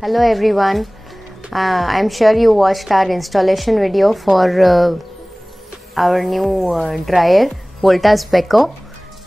Hello everyone. Uh, I'm sure you watched our installation video for uh, our new uh, dryer Voltas Beko.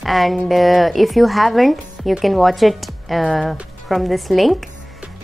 And uh, if you haven't you can watch it uh, from this link.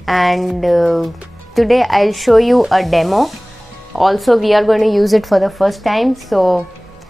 And uh, today I'll show you a demo. Also we are going to use it for the first time. So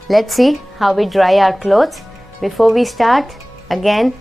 let's see how we dry our clothes. Before we start again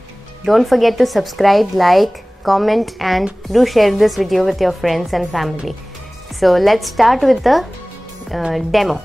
don't forget to subscribe like comment and do share this video with your friends and family. So let's start with the uh, demo.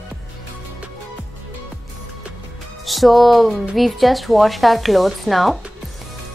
So we've just washed our clothes now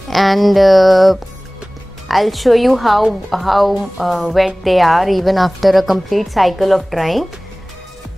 and uh, I'll show you how how uh, wet they are even after a complete cycle of drying.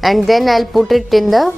And then I'll put it in the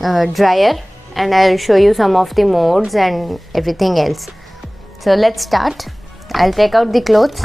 uh, dryer and I'll show you some of the modes and everything else. So let's start I'll take out the clothes.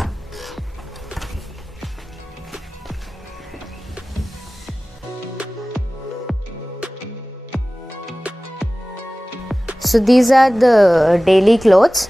So these are the daily clothes.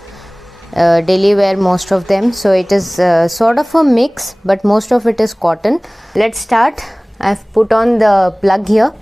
Uh, daily wear most of them. So it is uh, sort of a mix but most of it is cotton. Let's start. I've put on the plug here.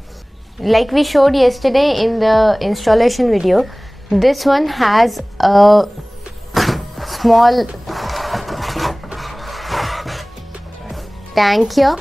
Like we showed yesterday in the installation video this one has a small tank here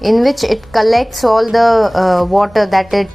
in which it collects all the uh, water that it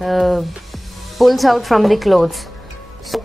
uh, pulls out from the clothes. So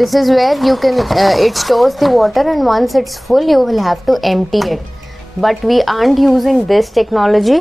this is where you can uh, it stores the water and once it's full you will have to empty it. But we aren't using this technology.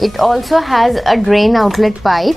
It also has a drain outlet pipe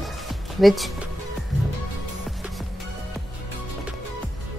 which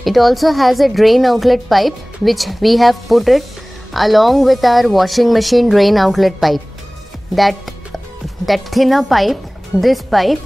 it also has a drain outlet pipe which we have put it along with our washing machine drain outlet pipe. That that thinner pipe this pipe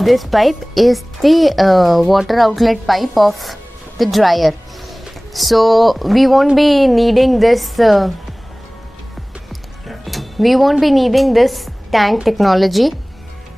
this pipe is the uh, water outlet pipe of the dryer. So we won't be needing this uh, we won't be needing this tank technology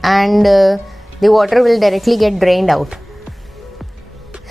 and uh, the water will directly get drained out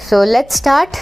so let's start.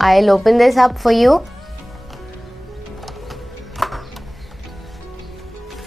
I'll open this up for you.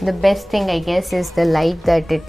The best thing i guess is the light that it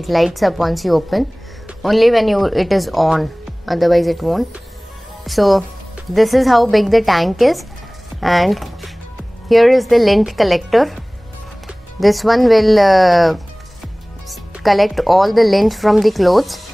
it lights up once you open. Only when you it is on. Otherwise it won't. So this is how big the tank is. And here is the lint collector. This one will uh, collect all the lint from the clothes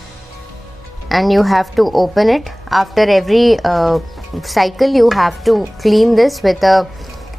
and you have to open it. After every uh, cycle you have to clean this with a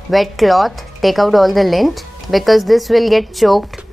wet cloth. Take out all the lint because this will get choked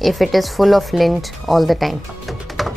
if it is full of lint all the time.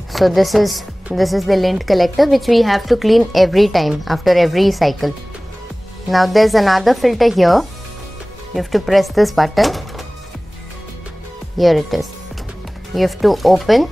So this is this is the lint collector which we have to clean every time after every cycle. Now there's another filter here. You have to press this button. Here it is. You have to open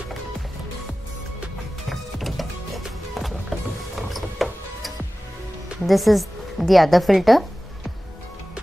this is the other filter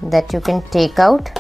that you can take out.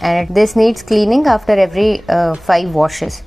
And this needs cleaning after every uh, five washes.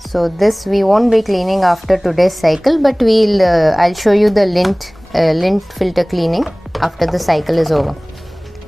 So this we won't be cleaning after today's cycle but we'll uh, I'll show you the lint uh, lint filter cleaning after the cycle is over.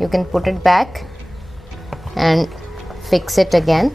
You can put it back and fix it again.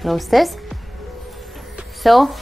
Close this. So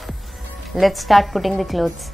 let's start putting the clothes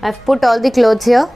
I've put all the clothes here.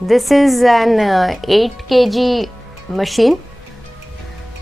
This is an uh, 8 kg machine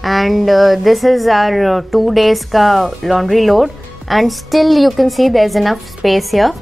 and uh, this is our uh, 2 days ka laundry load and still you can see there's enough space here.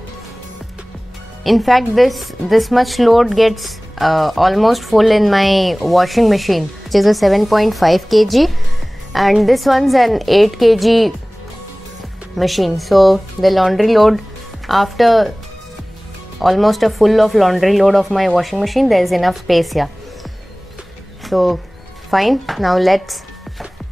In fact this this much load gets uh, almost full in my washing machine which is a 7.5 kg. And this one's an 8 kg machine. So the laundry load after almost a full of laundry load of my washing machine there is enough space here. So fine. Now let's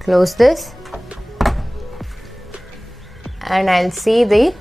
close this. And I'll see the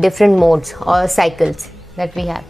different modes or cycles that we have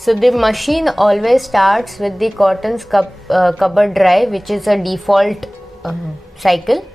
So the machine always starts with the cotton's cup, uh, cupboard dry, which is a default uh, cycle.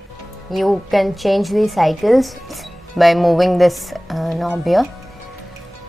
You can change the cycles by moving this uh, knob here.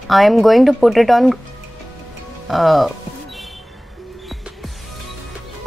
I am going to put it on uh,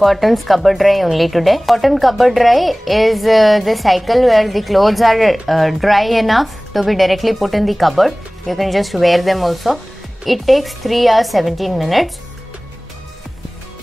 cotton's cupboard dry only today. Cotton cupboard dry is uh, the cycle where the clothes are uh, dry enough to be directly put in the cupboard. You can just wear them also. It takes 3 hours 17 minutes.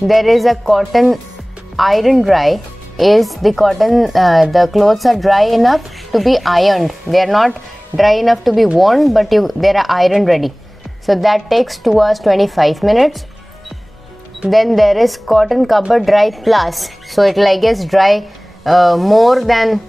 There is a cotton iron dry is the cotton uh, the clothes are dry enough to be ironed they are not dry enough to be worn but you they are iron ready so that takes 2 hours 25 minutes then there is cotton cupboard dry plus. So it will i guess dry uh, more than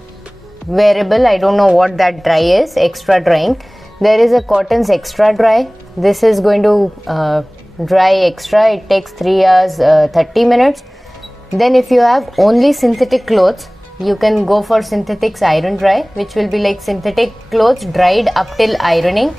wearable. I don't know what that dry is extra drying. There is a cotton's extra dry. This is going to uh, dry extra. It takes 3 hours uh, 30 minutes. Then if you have only synthetic clothes you can go for synthetics iron dry which will be like synthetic clothes dried up till ironing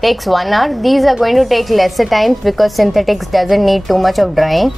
takes one hour. These are going to take lesser times because synthetics doesn't need too much of drying.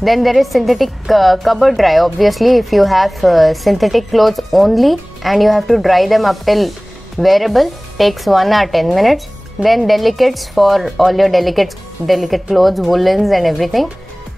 Then there is synthetic uh, cupboard dry. Obviously if you have uh, synthetic clothes only and you have to dry them up till wearable takes 1 hour 10 minutes. Then delicates for all your delicate delicate clothes woolens and everything.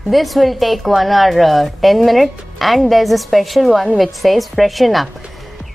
This will take 1 hour uh, 10 minutes. And there's a special one which says freshen up.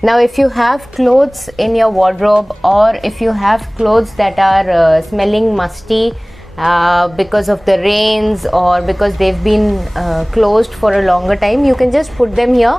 Now if you have clothes in your wardrobe or if you have clothes that are uh, smelling musty uh, because of the rains or because they've been uh, closed for a longer time you can just put them here.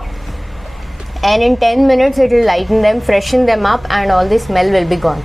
And in 10 minutes it will lighten them freshen them up and all the smell will be gone.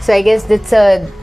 So i guess this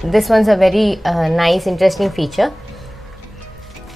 this one's a very uh, nice interesting feature.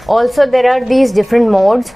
Also there are these different modes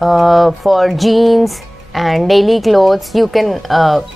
uh, for jeans and daily clothes you can uh,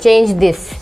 change this.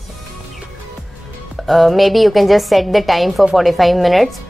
Uh, maybe you can just set the time for 45 minutes.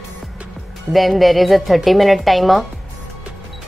Then there is a 30 minute timer.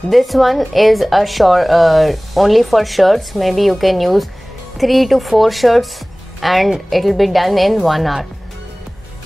This one is a short uh, only for shirts. Maybe you can use 3 to 4 shirts and it will be done in 1 hour.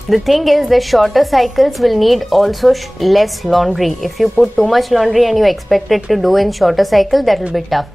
The thing is the shorter cycles will need also less laundry. If you put too much laundry and you expect it to do in shorter cycle that will be tough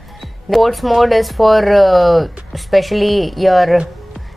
sports mode is for uh, especially your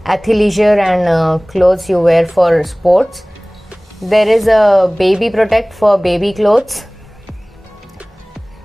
athleisure and uh, clothes you wear for sports. There is a baby protect for baby clothes.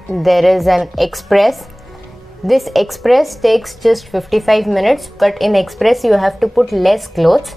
There is an express. This express takes just 55 minutes but in express you have to put less clothes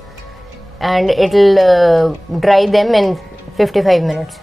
and it'll uh, dry them in 55 minutes.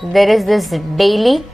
There is this daily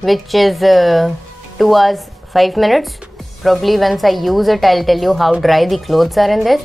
which is uh, 2 hours 5 minutes. Probably once i use it i'll tell you how dry the clothes are in this.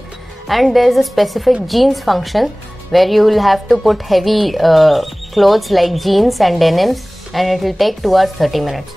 And there's a specific jeans function where you will have to put heavy uh, clothes like jeans and denims and it will take 2 hours 30 minutes.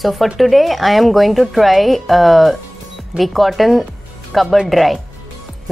So for today i am going to try uh, the cotton cupboard dry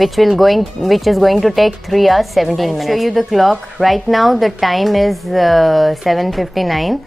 which will going which is going to take 3 hours 17 I'll minutes. show you the clock. Right now the time is uh, 7:59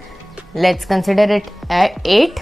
let's consider it at 8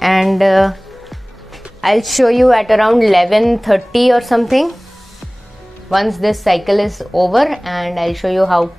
and uh, I'll show you at around 11:30 or something once this cycle is over and I'll show you how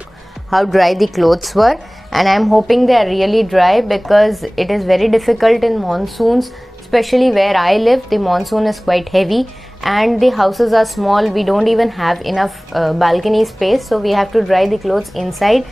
how dry the clothes were. And I'm hoping they are really dry because it is very difficult in monsoons especially where I live. The monsoon is quite heavy and the houses are small. We don't even have enough uh, balcony space so we have to dry the clothes inside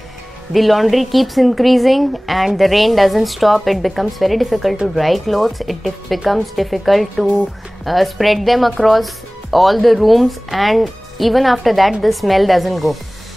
the laundry keeps increasing and the rain doesn't stop. It becomes very difficult to dry clothes. It dif- becomes difficult to uh, spread them across all the rooms and even after that the smell doesn't go.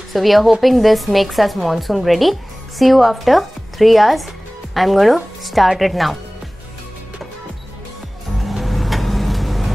So we are hoping this makes us monsoon ready. See you after 3 hours. I'm going to start it now.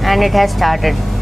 And it has started.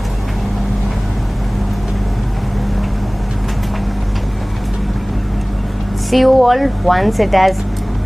See you all once it has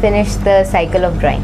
finished the cycle of drying.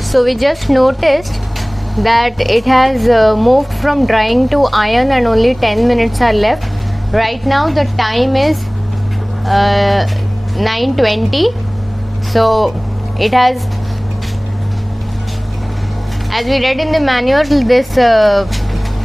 So we just noticed that it has uh, moved from drying to iron and only 10 minutes are left. Right now the time is uh, 9.20 so it has as we read in the manual this uh,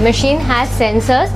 machine has sensors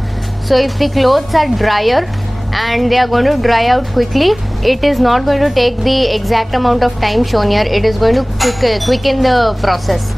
so if the clothes are drier and they are going to dry out quickly. It is not going to take the exact amount of time shown here. It is going to quick, quicken the process.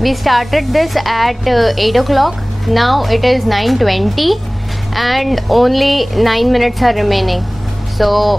We started this at uh, 8 o'clock. Now it is 9.20 and only 9 minutes are remaining. So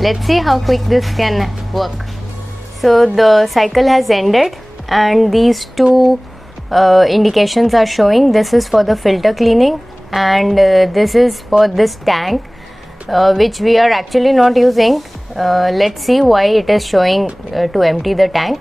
let's see how quick this can work. So the cycle has ended and these two uh, indications are showing. This is for the filter cleaning and uh, this is for this tank uh, which we are actually not using. Uh, let's see why it is showing uh, to empty the tank.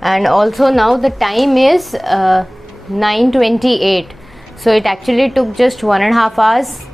And also now the time is uh, 9:28 so it actually took just one and a half hours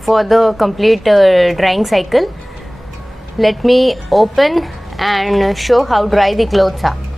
for the complete uh, drying cycle. Let me open and show how dry the clothes are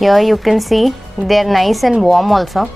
here you can see they're nice and warm also.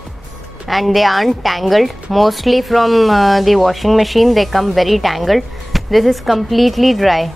And they aren't tangled. Mostly from uh, the washing machine they come very tangled. This is completely dry.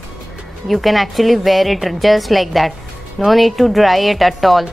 You can actually wear it just like that. No need to dry it at all.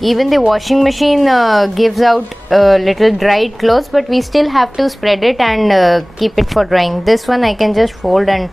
Even the washing machine uh, gives out uh, little dried clothes but we still have to spread it and uh, keep it for drying. This one i can just fold and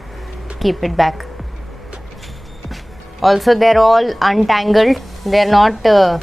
keep it back also they're all untangled. They're not uh,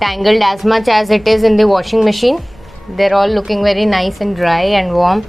tangled as much as it is in the washing machine. They're all looking very nice and dry and warm.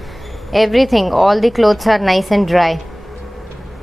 Everything all the clothes are nice and dry.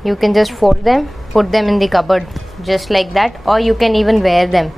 You can just fold them put them in the cupboard just like that or you can even wear them.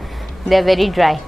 They're very dry.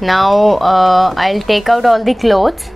Now uh, I'll take out all the clothes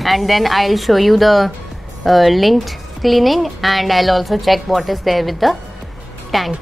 and then I'll show you the uh, lint cleaning and I'll also check what is there with the tank.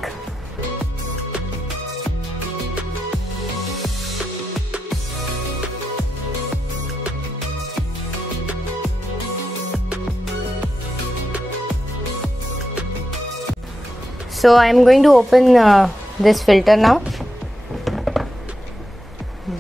So I am going to open uh, this filter now.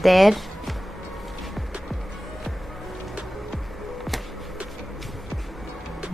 There.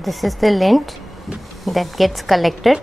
This is the lint that gets collected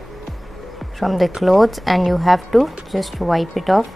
from the clothes and you have to just wipe it off.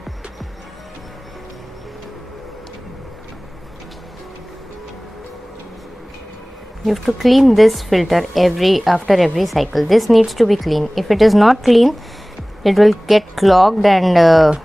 You have to clean this filter every after every cycle. This needs to be clean. If it is not clean it will get clogged and uh,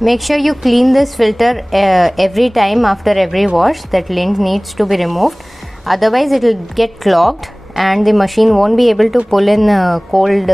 make sure you clean this filter uh, every time after every wash. That lint needs to be removed. Otherwise it will get clogged and the machine won't be able to pull in uh, cold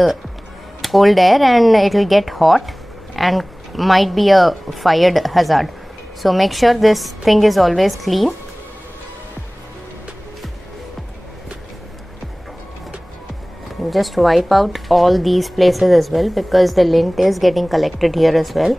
cold air and it will get hot and might be a fired hazard. So make sure this thing is always clean. Just wipe out all these places as well because the lint is getting collected here as well.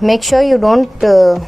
Make sure you don't uh,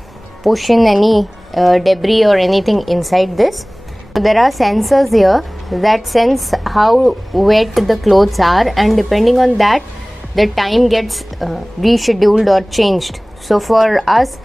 push in any uh, debris or anything inside this. There are sensors here that sense how wet the clothes are and depending on that the time gets uh, rescheduled or changed. So for us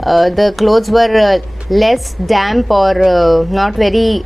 uh, the clothes were uh, less damp or uh, not very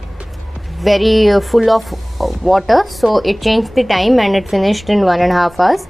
very uh, full of water. So it changed the time and it finished in one and a half hours.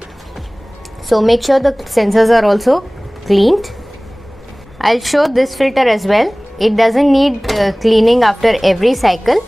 So make sure the sensors are also cleaned. I'll show this filter as well. It doesn't need uh, cleaning after every cycle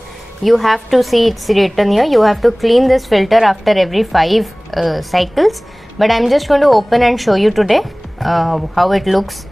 you have to see it's written here. You have to clean this filter after every five uh, cycles. But i'm just going to open and show you today uh, how it looks.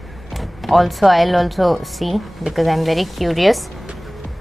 Also i'll also see because i'm very curious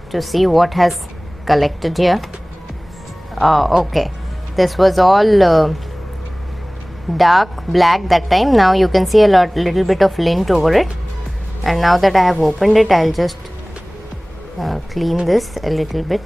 to see what has collected here. Uh, okay. This was all uh, dark black that time. Now you can see a lot little bit of lint over it. And now that I have opened it I'll just uh, clean this a little bit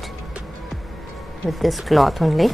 with this cloth only.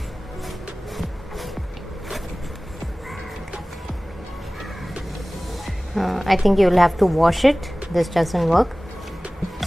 Uh, I think you will have to wash it. This doesn't work.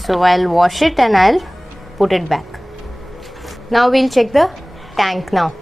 So I'll wash it and I'll put it back. Now we'll check the tank now.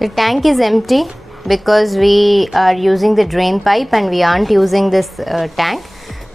The tank is empty because we are using the drain pipe and we aren't using this uh, tank.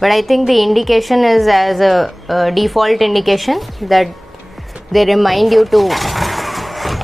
But I think the indication is as a, a default indication that they remind you to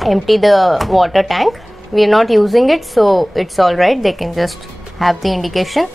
empty the water tank. We are not using it so it's all right. They can just have the indication.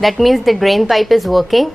That means the drain pipe is working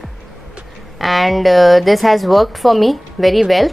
and uh, this has worked for me very well.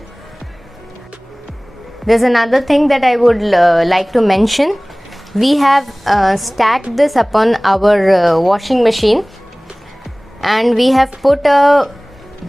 There's another thing that I would uh, like to mention we have uh, stacked this upon our uh, washing machine and we have put a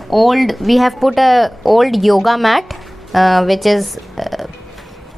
old we have put a old yoga mat uh, which is uh,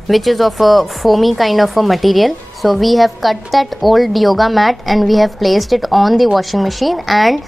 which is of a foamy kind of a material. So we have cut that old yoga mat and we have placed it on the washing machine and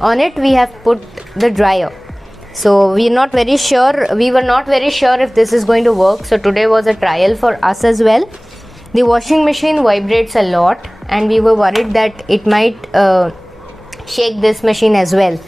on it we have put the dryer. So we're not very sure we were not very sure if this is going to work. So today was a trial for us as well the washing machine vibrates a lot and we were worried that it might uh, shake this machine as well.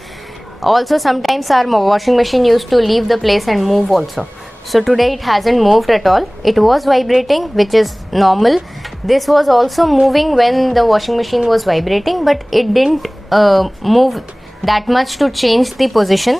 Also sometimes our washing machine used to leave the place and move also. So today it hasn't moved at all. It was vibrating which is normal. This was also moving when the washing machine was vibrating but it didn't uh, move that much to change the position.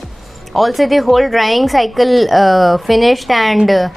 Also the whole drying cycle uh, finished and uh,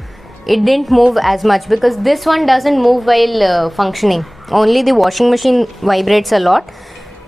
it didn't move as much because this one doesn't move while uh, functioning. Only the washing machine vibrates a lot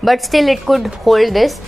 but still it could hold this.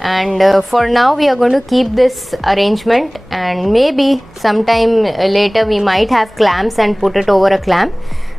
And uh, for now we are going to keep this arrangement and maybe sometime later we might have clamps and put it over a clamp.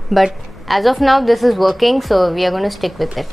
But as of now this is working so we are going to stick with it.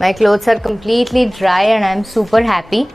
My clothes are completely dry and i'm super happy.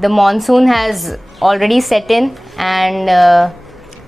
The monsoon has already set in and uh,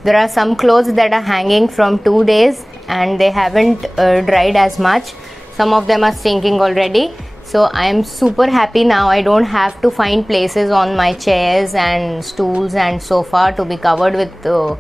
there are some clothes that are hanging from two days and they haven't uh, dried as much. Some of them are sinking already. So i am super happy now. I don't have to find places on my chairs and stools and sofa to be covered with uh,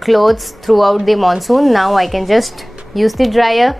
clothes throughout the monsoon. Now i can just use the dryer.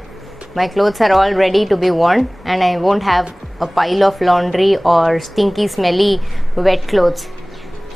My clothes are all ready to be worn and i won't have a pile of laundry or stinky smelly wet clothes.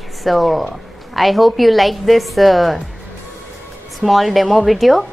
So i hope you like this uh, small demo video.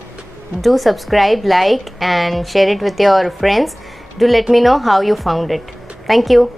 Do subscribe like and share it with your friends. Do let me know how you found it. Thank you